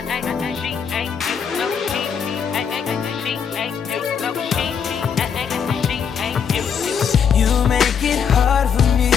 You make it hard for me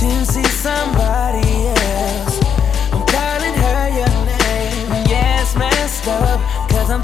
to see somebody else. I'm calling her your name. Yeah, it's messed I'm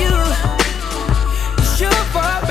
you. It's your fault.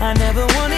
I never wanted.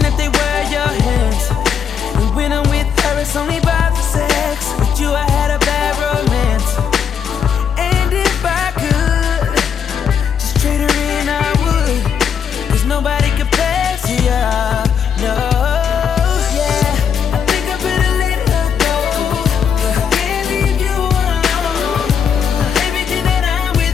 That they were your hands. And when I'm with her, it's only.